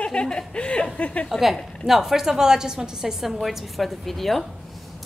okay, no, first of all, I just want to say some words before the video.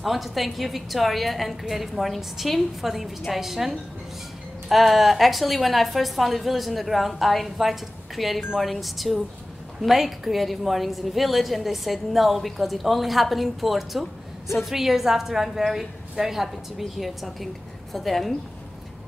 I want to thank you, Victoria, and Creative Mornings team for the invitation. Uh, actually, when I first founded Village Underground, I invited Creative Mornings to make Creative Mornings in Village, and they said no because it only happened in Porto. So three years after, I'm very, very happy to be here talking for them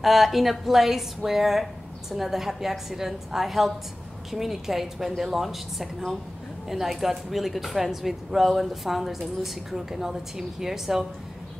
uh, in a place where it's another happy accident. I helped communicate when they launched Second Home, and I got really good friends with Rohan, the founders, and Lucy Crook and all the team here. So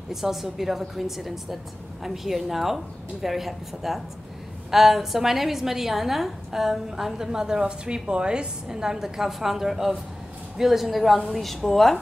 it's also a bit of a coincidence that I'm here now. I'm very happy for that. Uh, so my name is Mariana. Um, I'm the mother of three boys, and I'm the co-founder of Village Underground Lisboa,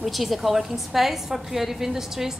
which is a co-working space for creative industries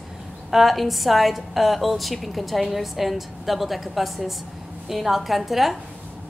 uh, inside uh, old shipping containers and double-decker buses in Alcântara.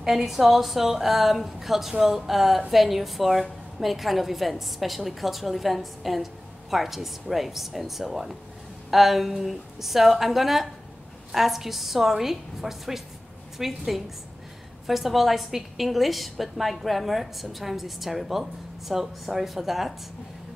And it's also a um, cultural uh, venue for many kind of events, especially cultural events and parties, raves, and so on. Um, so I'm gonna ask you sorry for three, three things. First of all, I speak English, but my grammar sometimes is terrible, so sorry for that.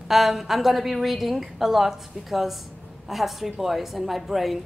Um, I'm gonna be reading a lot because I have three boys and my brain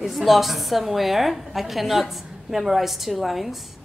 is lost somewhere. I cannot memorize two lines.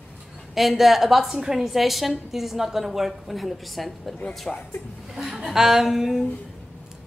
And uh, about synchronization, this is not gonna work 100%, but we'll try. Um,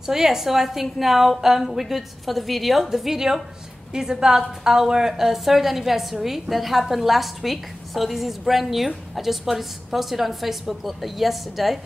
so yeah, so I think now um, we're good for the video. The video is about our uh, third anniversary that happened last week. So this is brand new. I just posted on Facebook uh, yesterday.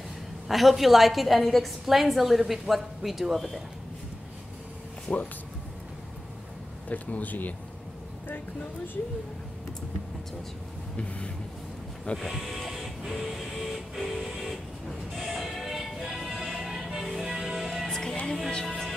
I hope you like it, and it explains a little bit what we do over there. Whoops. Technology. Technology. I told you. okay. Se calhar é mais fácil.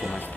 Foi mais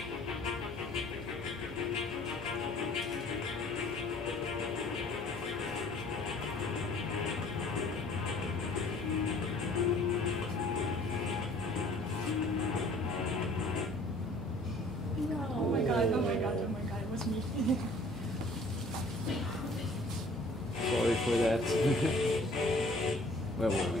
that. Where were we?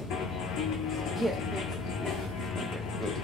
Here. Good.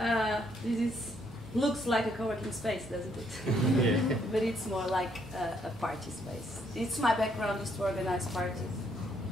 Uh, this is looks like a co-working space, doesn't it? Yeah. but it's more like a, a party space. It's my background is to organize parties,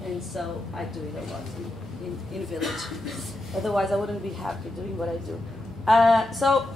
and so I do it a lot in, in, in village. Otherwise, I wouldn't be happy doing what I do. Uh, so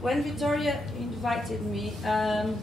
when Victoria invited me, um,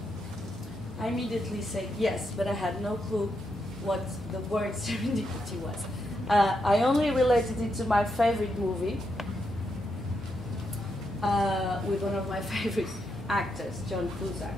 I immediately said yes, but I had no clue what the word serendipity was. Uh, I only related it to my favorite movie uh, with one of my favorite actors, John Cusack.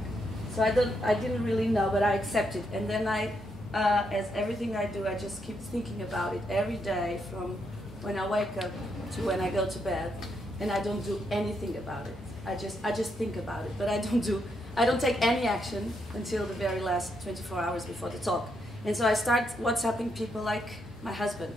So I don't, I didn't really know, but I accepted. And then I, uh, as everything I do, I just keep thinking about it every day, from when I wake up to when I go to bed, and I don't do anything about it. I just, I just think about it, but I don't do, I don't take any action until the very last 24 hours before the talk. And so I start WhatsApping people like my husband.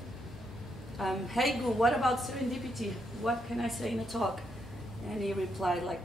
Um, hey, Gu, what about serendipity? What can I say in a talk? And he replied like,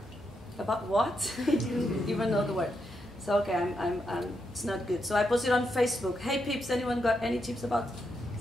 about what? he didn't even know the word. So okay, I'm, I'm, I'm, it's not good. So I posted on Facebook, hey peeps, anyone got any tips about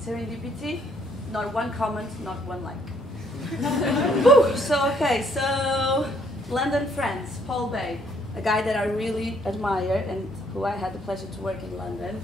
serendipity? Not one comment, not one like. So okay, so London friends, Paul Bay, a guy that I really admire and who I had the pleasure to work in London.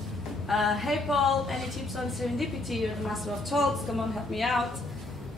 Uh, hey Paul, any tips on serendipity? You're the master of talks, come on, help me out.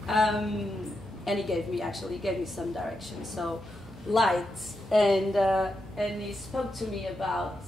Um, and he gave me actually he gave me some direction. So light and uh, and he spoke to me about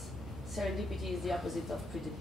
serendipity is the opposite of predict-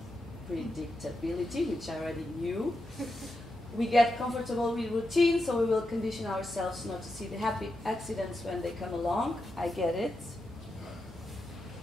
predictability, which I already knew. we get comfortable with routine, so we will condition ourselves not to see the happy accidents when they come along. I get it.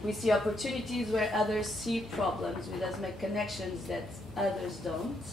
We see opportunities where others see problems. We thus make connections that others don't.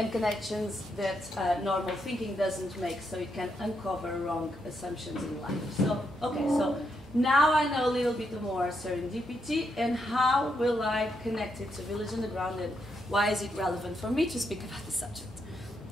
And connections that uh, normal thinking doesn't make, so it can uncover wrong assumptions in life. So, okay, so now I know a little bit more serendipity and how will I connect it to Village Underground and why is it relevant for me to speak about the subject.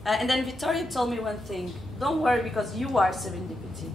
Uh, and then Victoria told me one thing don't worry because you are serendipity.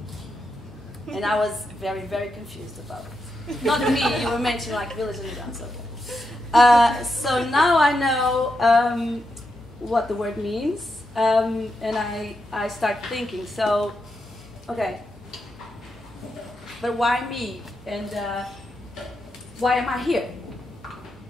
And I was very, very confused about it. Not me, you were mentioning like Village Underground, so okay. Uh, so now I know um, what the word means um, and I, I start thinking, so, okay, but why me? And uh, why am I here?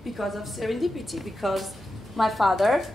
Because of serendipity, because my father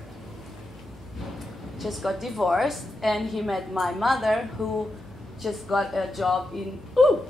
just got divorced and he met my mother who just got a job in ooh,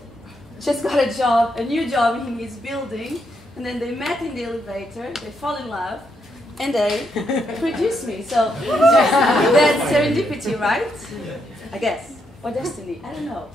just got a job, a new job in his building, and then they met in the elevator, they fall in love, and they produced me. So that's serendipity, right? I guess. Or destiny, I don't know.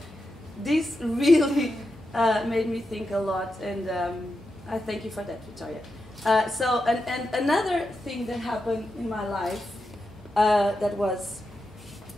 This really uh, made me think a lot, and um, I thank you for that, Victoria. Uh, so, and, and another thing that happened in my life uh, that was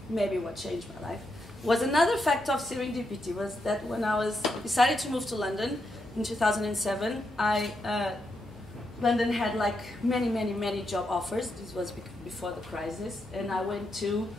maybe what changed my life was another fact of serendipity was that when I was decided to move to London in 2007, I uh, London had like many, many, many job offers. This was before the crisis, and I went to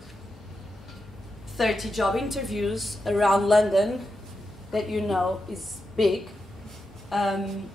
30 job interviews around London that you know is big. Um,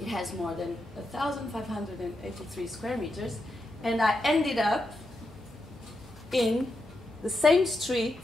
it has more than 1,583 square meters, and I ended up in the same street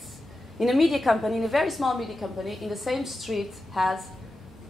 in a media company, in a very small media company, in the same street as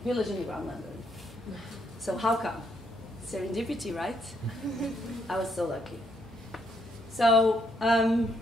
Village Underground London. So how come? Serendipity, right? I was so lucky. So, um,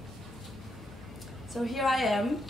so here I am,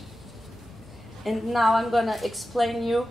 and now I'm gonna explain you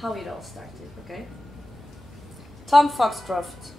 how it all started. Okay? Tom Foxcroft.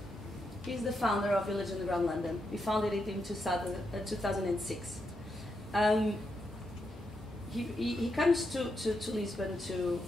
He's the founder of Village Underground London. We founded it in 2000, uh, 2006. Um, he, he, he comes to, to, to Lisbon to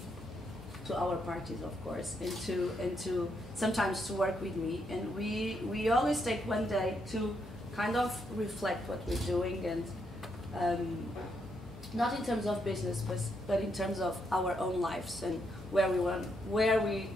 to our parties of course and to and to sometimes to work with me and we we always take one day to kind of reflect what we're doing and um, not in terms of business but but in terms of our own lives and where we want where we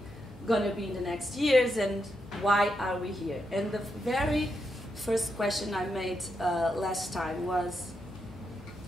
gonna be in the next years and why are we here and the very first question I made uh, last time was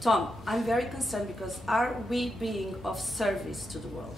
Tom, I'm very concerned because are we being of service to the world?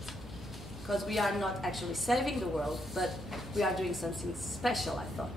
Because we are not actually saving the world, but we are doing something special, I thought.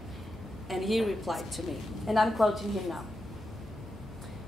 And he replied to me, and I'm quoting him now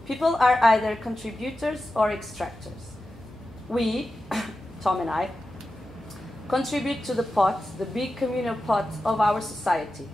People are either contributors or extractors. We, Tom and I, contribute to the pot, the big communal pot of our society.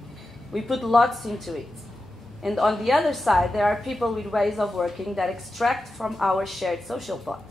We put lots into it. And on the other side, there are people with ways of working that extract from our shared social pot.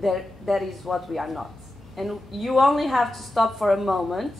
That, that is what we are not. And you only have to stop for a moment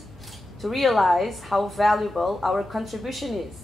to realize how valuable our contribution is.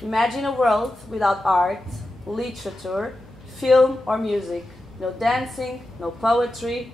Imagine a world without art, literature, film, or music. No dancing, no poetry,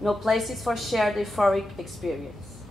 no places for shared euphoric experience,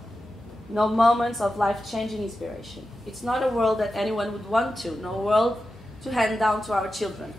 no moments of life changing inspiration. It's not a world that anyone would want to, no world to hand down to our children.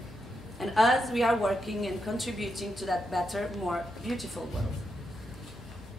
And us, we are working and contributing to that better, more beautiful world.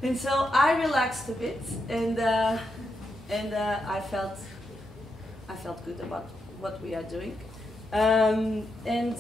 And so I relaxed a bit, and uh, and uh, I felt I felt good about what we are doing. Um, and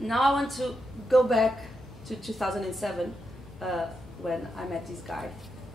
now I want to go back to 2007 uh, when I met this guy.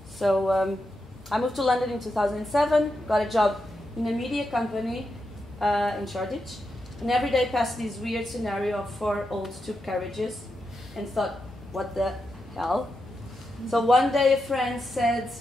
So um, I moved to London in 2007, got a job in a media company uh, in Shoreditch, and every day passed this weird scenario of four old tube carriages and thought, what the hell? So one day a friend said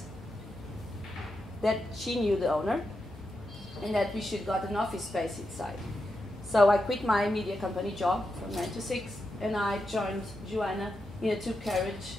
that she knew the owner and that we should got an office space inside. So I quit my media company job from 9 to 6 and I joined Joanna in a tube carriage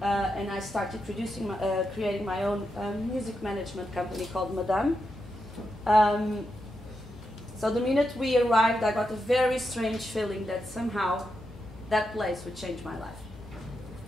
uh, and I started producing, my, uh, creating my own um, music management company called Madame. Um, so the minute we arrived, I got a very strange feeling that somehow that place would change my life.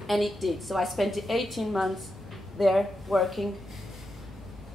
And it did. So I spent 18 months there working.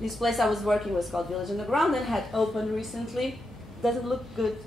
This place I was working was called Village Underground and had opened recently. Doesn't look good,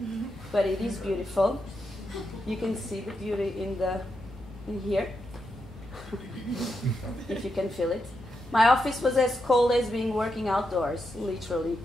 but it is beautiful. You can see the beauty in the in here, if you can feel it. My office was as cold as being working outdoors, literally.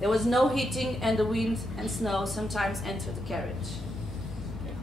There was no heating, and the wind and snow sometimes entered the carriage.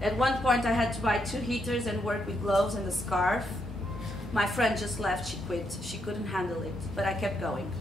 At one point, I had to buy two heaters and work with gloves and a scarf. My friend just left, she quit. She couldn't handle it, but I kept going.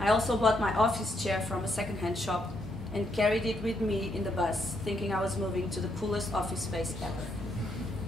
I also bought my office chair from a secondhand shop and carried it with me in the bus, thinking I was moving to the coolest office space ever.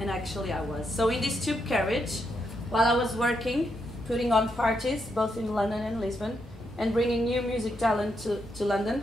And actually, I was. So, in this tube carriage, while I was working, putting on parties both in London and Lisbon, and bringing new music talent to, to London,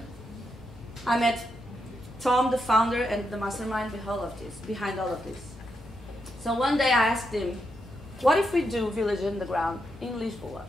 I met Tom, the founder and the mastermind behind all of this. Behind all of this. So one day I asked him, "What if we do Village Underground in Lisboa?"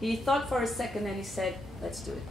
He thought for a second and he said, "Let's do it."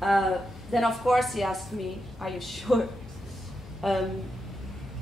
Uh, then of course he asked me, "Are you sure?" Um,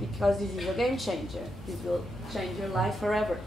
because this is a game changer. This will change your life forever.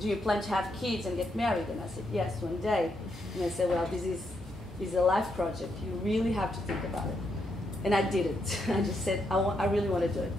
Do you plan to have kids and get married? And I said, yes, one day. And I said, well, this is, this is a life project. You really have to think about it. And I did it. I just said, I, want, I really want to do it.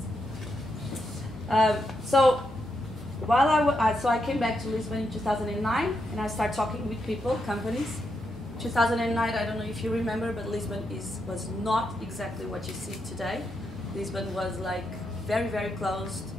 Um, so while I, I, so I came back to Lisbon in 2009 and I started talking with people, companies. 2009, I don't know if you remember, but Lisbon is, was not exactly what you see today. Lisbon was like very, very closed.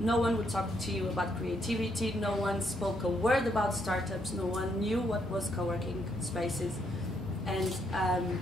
No one would talk to you about creativity. No one spoke a word about startups. No one knew what was co-working spaces. And um,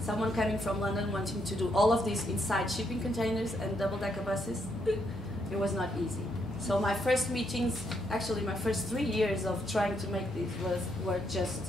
someone coming from London wanting to do all of this inside shipping containers and double-decker buses, it was not easy. So my first meetings, actually my first three years of trying to make this was were just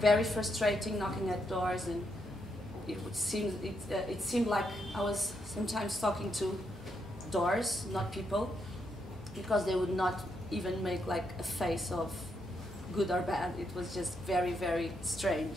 very frustrating, knocking at doors, and it would seem it, uh, it seemed like I was sometimes talking to doors, not people, because they would not even make like a face of good or bad. It was just very very strange.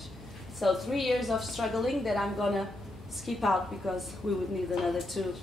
So three years of struggling that I'm gonna skip out because we would need another two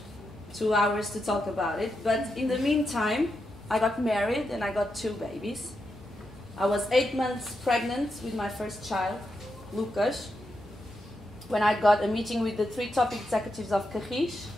two hours to talk about it. But in the meantime, I got married and I got two babies. I was eight months pregnant with my first child, Lucas, when I got a meeting with the three top executives of Carris,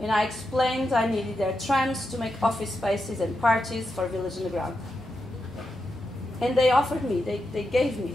and I explained I needed their trams to make office spaces and parties for Village Underground. And they offered me, they, they gave me.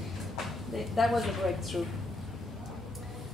They, that was a breakthrough.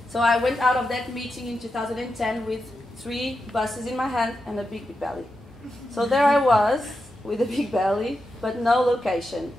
So I went out of that meeting in 2010 with three buses in my hand and a big belly. So there I was with a big belly, but no location.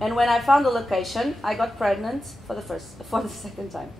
And when I found the location, I got pregnant for the first, for the second time.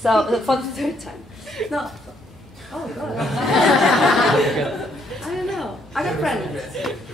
So for the third time. No. Oh God. I don't know. I got pregnant.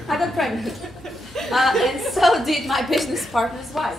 I got pregnant. Uh, and so did my business partner's wife,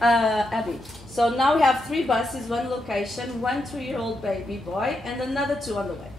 uh, Abby. So now we have three buses, one location, one three-year-old baby boy, and another two on the way.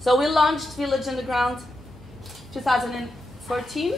So we launched Village Underground 2014.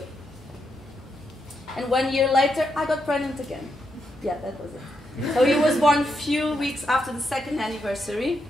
And one year later, I got pregnant again. Yeah, that was it. So he was born a few weeks after the second anniversary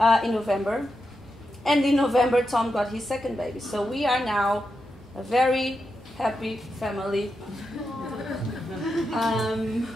uh, in November. And in November, Tom got his second baby. So we are now a very happy family. Um,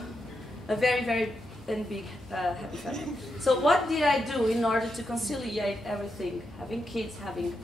a very, very and big uh, happy family. So what did I do in order to conciliate everything? Having kids, having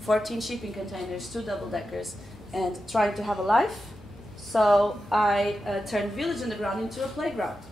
14 shipping containers, two double deckers, and trying to have a life. So I uh, turned Village Underground into a playground.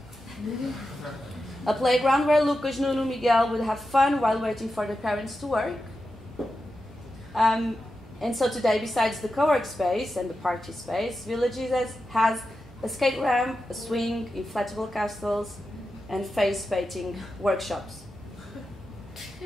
a playground where Lucas, Nuno, Miguel would have fun while waiting for their parents to work. Um, and so today, besides the co-work space and the party space, Villages has, has a skate ramp, a swing, inflatable castles, and face painting workshops.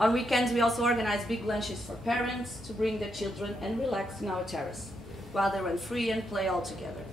On weekends, we also organize big lunches for parents to bring their children and relax in our terrace while they run free and play all together.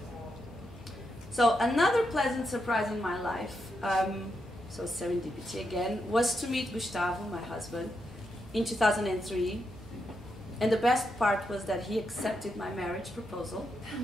So another pleasant surprise in my life, um, so serendipity again, was to meet Gustavo, my husband, in 2003. And the best part was that he accepted my marriage proposal.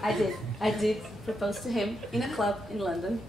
I did. I did propose to him in a club in London.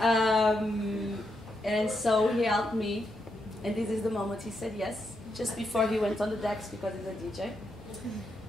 Um, and so he helped me, and this is the moment he said yes, just before he went on the decks because he's a DJ.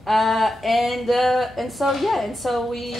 Uh, and uh, and so yeah, and so we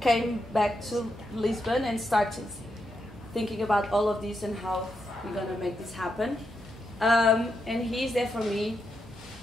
came back to Lisbon and started thinking about all of this and how we're gonna make this happen. Um, and he's there for me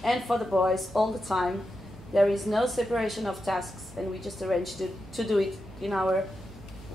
and for the boys all the time. There is no separation of tasks, and we just arrange to, to do it in our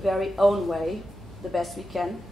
very own way, the best we can.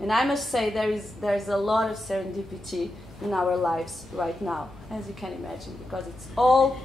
And I must say, there is there's a lot of serendipity in our lives right now, as you can imagine, because it's all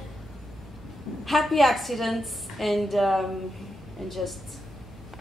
happy accidents and um, and just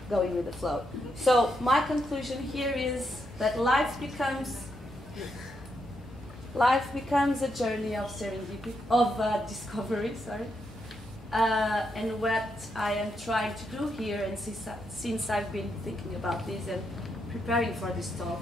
going with the flow. So my conclusion here is that life becomes life becomes a journey of serendipity, of uh, discovery. Sorry. Uh, and what I am trying to do here, and since, since I've been thinking about this and preparing for this talk,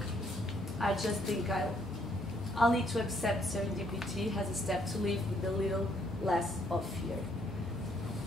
I just think I'll, I'll need to accept serendipity as a step to live with a little less of fear.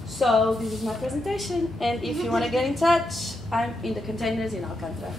So this is my presentation, and if you want to get in touch, I'm in the containers in Alcantara.